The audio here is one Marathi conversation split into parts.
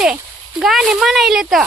ते. गाणे म्हणायले तर.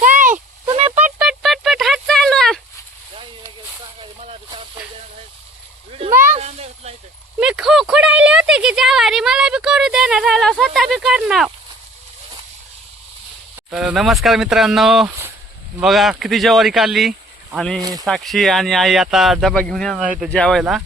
काय? तुम्ही पटपट पटपट हात चालवा. मग? मी खो खुडायले होते की जावारी? मला बी करू देणार झालं. स्वतः बी करणार. तर नमस्कार मित्रांनो. बघा किती जेवारी काढली. आणि साक्षी आणि आई आता डबा घेऊन येणार आहेत जेवायला.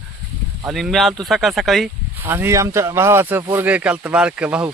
आणि मी आलतो सकाळ सकाळी. आणि आमच्या भावाचं पोरग कालतं बारक भाऊ.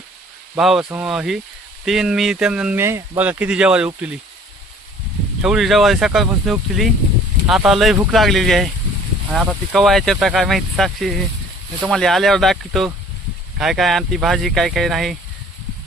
भावासमोर ही तीन मी त्यांना मी बघा किती जेवारी उपटिली. एवढी जेवारी सकाळपासून उपटिली. आता लय भूक लागलेली आहे. आणि आता ती कवा याच्यात काय माहिती साक्षी मी तुम्हाला आल्यावर दाखवतो. काय काय आणती भाजी काय काय नाही.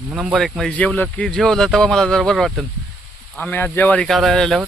नंबर एक मध्ये जेवलं की जेवलं तेव्हा मला जरा बरं वाटतं. आम्ही आज जेवारी काढायला आलो आहोत.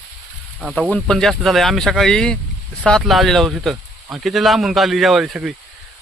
आता ऊन पण जास्त झालं आहे आम्ही सकाळी सातला आलेलो आहोत इथं. आणि किती लांबून काढली जेवारी सगळी.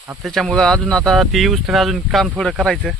आता त्याच्यामुळं अजून आता ती येऊस तर अजून काम थोडं करायचं.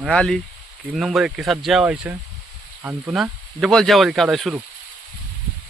मग आली की नंबर एक की सात जेवायचं आणि पुन्हा डबल जेवारी काढायला सुरू.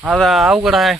आता अवघड आहे.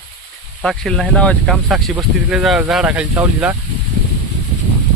साक्षीला नाही लावायचं काम. साक्षी बसती तिकडे जा झाडाखाली सावलीला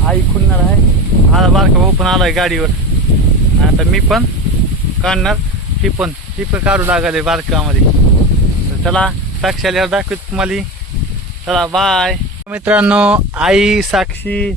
आई खुलणार आहे. आता बारका भाऊ पण आलाय गाडीवर. आता मी पण काढणार ही पण. ही पण काढू लागले बारकामध्ये. तर चला साक्षी आल्यावर दाखवत तुम्हाला. चला बाय मित्रांनो आई साक्षी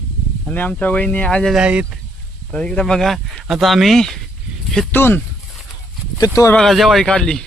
आणि आमच्या वहिनी आलेल्या आहेत. तर इकडे बघा आता आम्ही हिथून तिथवर बघा जेवारी काढली.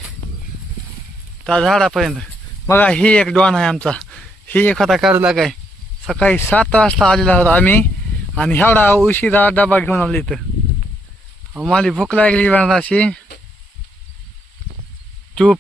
त्या झाडापर्यंत. बघा ही एक डॉन आहे आमचा. ही एक आता काढू काय? सकाळी सात वाजता आलेला होता आम्ही आणि एवढा उशिरा डबा घेऊन आलो इथं. मला भूक लागली बघा अशी.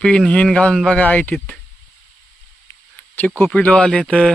पिन हिन घालून बघा आयटीत. चिक्कू पिलो आले तर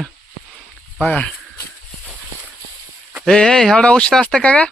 बघा. ए ए एवढा उशिरा असतं का गा?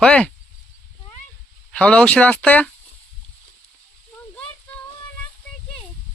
होय? एवढा उशीर असतं का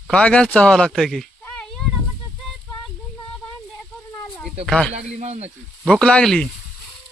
काय घरचं हवं लागतं की? काय? भूक लागली? मारणाची भूक लागली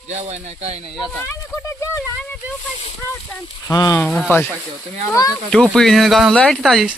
जेवाय नाही काय नाही आता हा उपास. तुम्ही आला तू लाइट ताजीस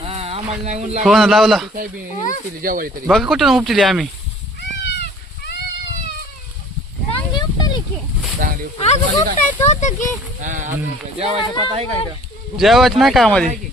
हा आम्हाला नाही ऊन फोन लावला. साहेब तरी. बघा कुठून उपटिली आम्ही. उठतील. तुम्हाला काय? हा, अजून काय? जेवायचं पता आहे का इथं? जेवायचं नाही का की?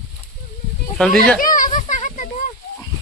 चल दे जा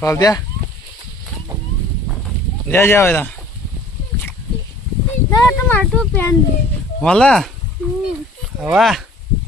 चल द्या द्या जेवायला तुम्हाला टोपी आणली मला हम्म. वा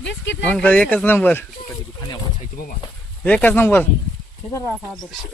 बिस्किट मग तर एकच नंबर कधी बी खाण्यावर खायची बाबा. एकच नंबर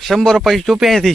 शंभर रुपयाची टोपी आहे ती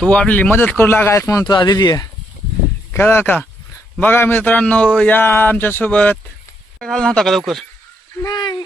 तू आपली मदत करू लागायच म्हणून तुला दिली आहे कळलं का बघा मित्रांनो या आमच्यासोबत घाल नव्हता का लवकर? नाही.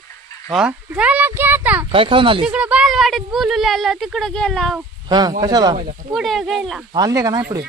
हा? झाला की आता. काय खाऊन आली तिकडं बालवाडीत बोलवलेलं तिकडं गेला. हा कशाला? पुढे गेला. आणले का नाही पुढे?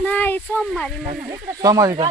नाही सोमवारी म्हणून. सोमवारी का?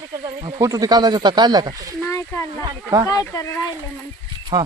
फोटो ते काढायचा होता काढला का? नाही काढला. का? काय तर राहिलं म्हणून हा.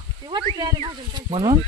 म्हणून?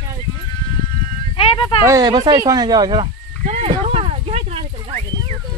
ए बाबा अय बसाय सोन्या जेवा चला.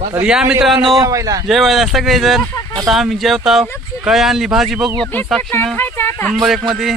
तर या मित्रांनो जेवायला. सगळेजण. आता आम्ही जेवताव. काय आणली? भाजी बघू आपण साक्षीनं. नंबर एक मध्ये.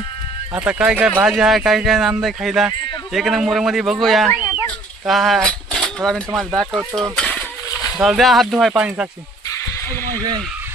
आता काय काय भाजी आहे काय काय आणलंय खायला? एक नंबरमध्ये बघूया. काय आहे? थोडा मी तुम्हाला दाखवतो. चल द्या हात धुवाय पाणी साक्षी.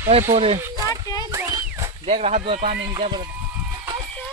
काय पोरे? हात धुवा पाणी द्या बरं.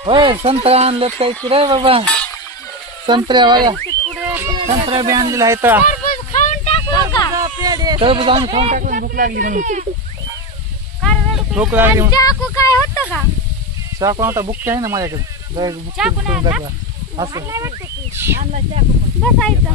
होय संत्रा आणलं काय की रे बाबा. संत्र्या वाया संत्र्या बी आणलेला आहे तर टरबूज खाऊन टाकू का खाऊन टाकलं भूक लागली म्हणून. भूक लागली म्हणून. चाकू काय होतं का चाकू आता बुक आहे ना माझ्याकडे. जाय बुक चाकू करून नाही टाकला. असं. बसायचं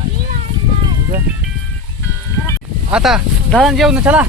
आता झालं जेवण? चला.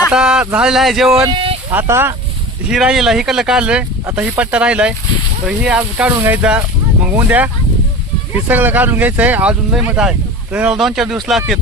आता झालेलं आहे जेवण. आता ही राहिलेला ही कल्लं काढलंय. आता ही पट्टा राहिलाय. तर ही आज काढून घ्यायचा. मग उद्या ही सगळं काढून घ्यायचं आहे अजून लय मत आहे. तर ह्याला दोन चार दिवस लागतात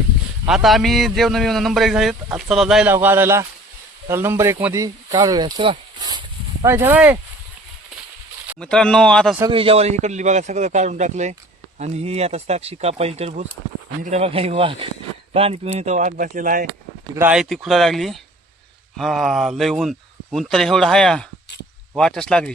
आता आम्ही जेवण बिवणं नंबर एक झालेत. आता चला जायला काढायला चला नंबर एक मध्ये काढूया. चला. काय झालाय मित्रांनो आता सगळी जेवारी इकडली बघा सगळं काढून टाकलंय. आणि ही आता साक्षी कापायची टरबूज आणि इकडे बघा ही वाघ. पाणी पिऊन इथं वाघ बसलेला आहे. तिकडं आहे ती खुडा लागली. हा लय ऊन. ऊन तर एवढं आहे हा. वाटच लागली.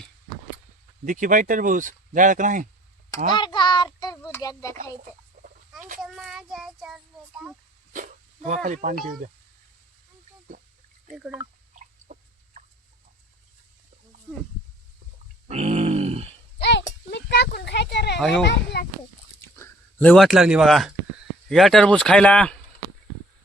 दिकी बाई टरबूज. जायला का नाही? हा? टरबूज एकदा खायचं. वा खाली पाणी पिऊ द्या इकडं ए, मीठ टाकून खायचं रे, अयो. लय भारी लागतं. लय वाट लागली बघा या टरबूज खायला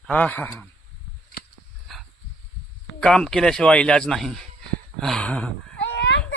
हा हा हा. काम केल्याशिवाय इलाज नाही हा, हा, हा. ए,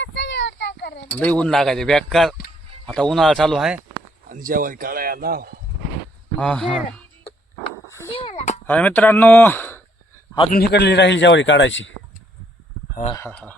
सगळे. लय ऊन लागायचे बेकार आता उन्हाळा चालू आहे आणि जेवण काढायला लाव हा हा. हा मित्रांनो अजून इकडली राहील ज्वारी काढायची. हा हा हा.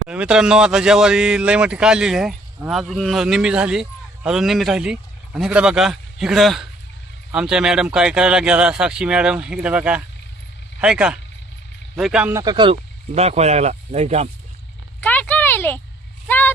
तर मित्रांनो आता ज्वारी लय मोठी काढलेली आहे. आणि अजून निमी झाली अजून निमी राहिली. आणि इकडं बघा इकडं आमच्या मॅडम काय करायला गेला साक्षी मॅडम इकडे बघा. आहे का? लय काम नका करू. दाखवायला लागला लय काम. काय करायले?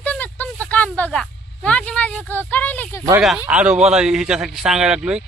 तुम्ही तुमचं काम बघा. माझी माझी करायले बघा? आडो बोला ह्याच्यासाठी सांगायला लागलोय.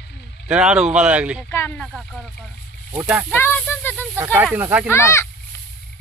तर आडो बोलायला लागले. हे काम नका करू करू. होता जावा तुमचं तुमचं का- काठी ना- काठी ना करा. मार. हा.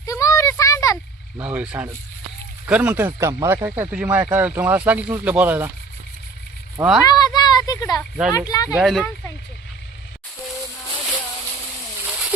ती मोहरी सांडन भाऊ सांडत कर मग तसंच काम. मला काय काय तुझी माया करायला तर मलाच लागली तुटलं बोलायला? हा? जावा जावा तिकडं. जायले, वाट लागायची जायले. माणसांची.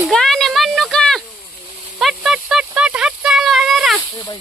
गाणे म्हणू का पट पट पट पट हात चालवा जरा. ए बाई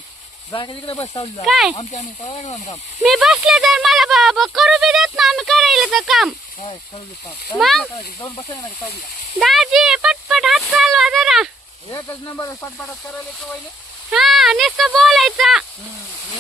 जाय का तिकडे बस चालू काय? आमच्या आम्ही करावं लागलं ना काम. मी बसले तर मला ब- ब- करू बी देत ना. आम्ही तर काम. मग? जाऊन बसायला ना दाजी पटपट हात चालवा जरा. एकच नंबर पटपटात करायला वहिनी. हा नुसतं बोलायचं.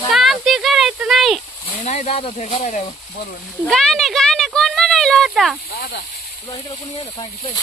काम ती करायचं नाही. मी नाही दादा ते करायला. बोलवून गाणे गाणे कोण म्हणायला होतं? दादा तुला इकडे कोणी यायला सांगितलंय?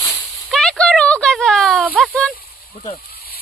काय करू उगाच अं, बसून? कुठं?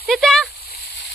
तिथं?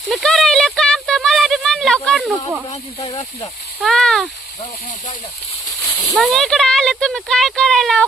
मी करायला काम तर मला बी म्हणलं कर नको. आणखीन काय राशीला हा. दवाखान्यात जायला. मग इकडे आले तुम्ही काय करायला अहो,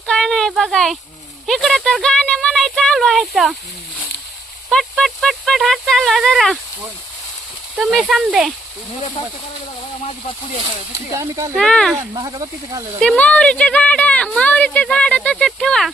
काय बघाय इकडे तर गाणे म्हणाय चालू आहेत पट पट पट पट हात चालवा जरा. तुम्ही समजे ते मोहरीचे झाड मोहरीचे झाड तसेच ठेवा?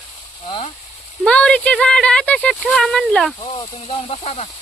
मोहरीचे झाड तसेच ठेवा म्हणलं.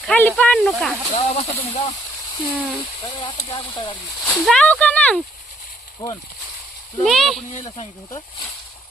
खाली पाड नका. जाऊ का मग? मी?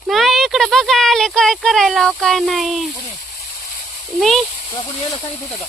नाही इकडे बघा आले काय करायला काय नाही. मी? तुला कोणी यायला सांगितलं होतं का?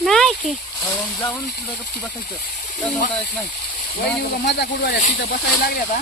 नाही की. हो, मग जाऊन तुला गप्पी बसायचं. नाही. वहिनी उगा तिथं बसायला लागले आता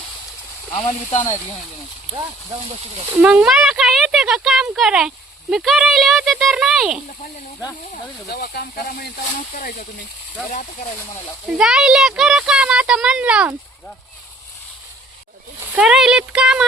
आम्हाला बी ताण घेऊन. जा जाऊन बस तिकडे. मग मला काय येते का काम कराय? मी करायला होते तर नाही. जा जेव्हा काम करा म्हणजे तेव्हा नव्हतं करायचं तुम्ही. आता करायला म्हणाला. जायले कर काम आता मन लावून करायलेत काम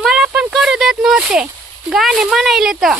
मला पण करू देत नव्हते. गाणे म्हणायले तर.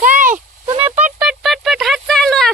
काय? तुम्ही पटपट पटपट हात चालवा.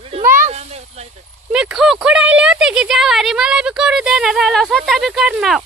हे मग? मी खु खुडायले होते की जवारी मला बी करू देणार झालं स्वतः बी करणार.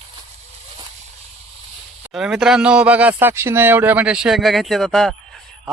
तर मित्रांनो बघा साक्षीनं एवढ्या म्हणजे शेंगा घेतल्यात आता.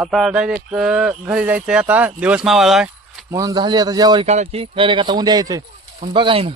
आता डायरेक्ट घरी जायचंय आता. दिवस मावाला म्हणून झाली आता जेवारी काढायची. डायरेक्ट आता उद्या यायचंय. पण बघा ना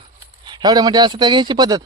एवढ्या म्हणजे असं त्या घ्यायची पद्धत.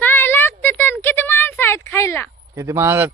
काय लागते तर किती माणसं आहेत खायला? किती महाराज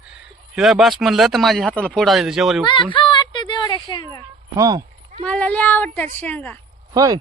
हिला बास म्हणलं तर माझ्या हाताला फोड आले जेवारी मला उठून. खाऊ वाटतं तेवढ्या शेंगा. हो. मला लय आवडतात शेंगा. होय.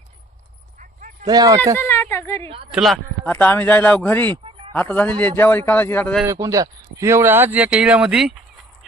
लय आवडतं. चला आता घरी. चला आता आम्ही जायला आहोत घरी. आता झालेली आहे जेवारी काढायची आता जायला कोणत्या हे एवढं आज एका इल्यामध्ये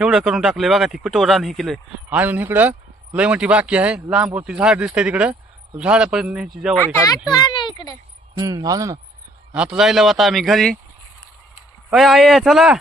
एवढं करून टाकलंय. बघा ती कुठं रान हे केलंय. अजून इकडं लय मोठी बाकी आहे. लांब वरती झाड दिसतंय तिकडं. झाडापर्यंत न्यायची जेवारी काढून इकडे. हम्म आलो ना. आता जायला आता आम्ही घरी. अय आहे चला.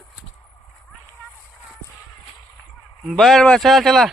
बर बर चला चला.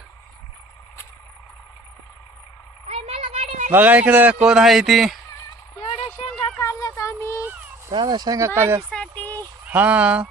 बघा इकडं कोण आहे ती. एवढ्या शेंगा काढल्यात आम्ही. काय शेंगा काढल्या. भाजीसाठी. हा.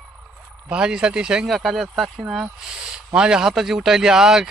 भाजीसाठी शेंगा काढल्या साक्षी ना माझ्या हाताची उठायली आग.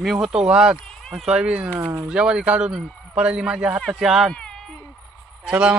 मी होतो वाघ. पण सोयाबीन जेवारी काढून पडायली माझ्या हाताची आग चला मग.